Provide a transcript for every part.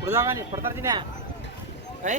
ಕುಡ್ದಾವನಿ ಕೊಡ್ತಾರ್ದಿನ ಐ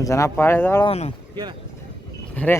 જના પાડે ચાલો ને. અરે.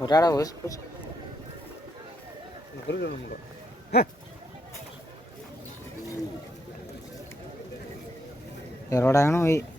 ಹೊರಾಡ ಹೋಸ್ ಪುಸ್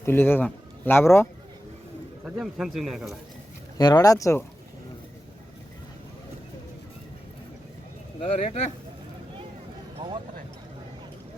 ತುಲಿದ ಸದ್ಯ ಚಂದ ಸುಮ್ಮನೆ ಆಗಲ್ಲ ಎರಡಾಚು ರೇಟ್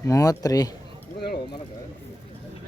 ಮೂವತ್ತು ರೀ